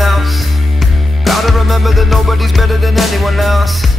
else. Gotta remember that nobody's better than anyone else.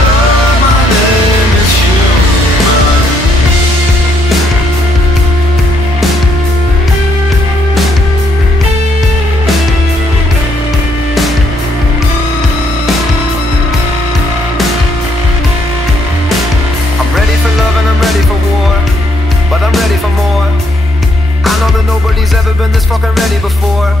that nobody's ever been this fucking ready before.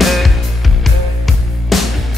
Hey.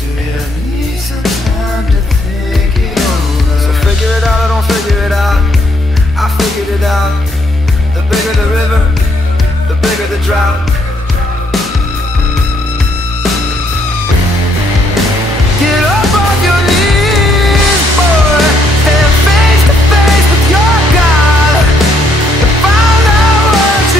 Do you need some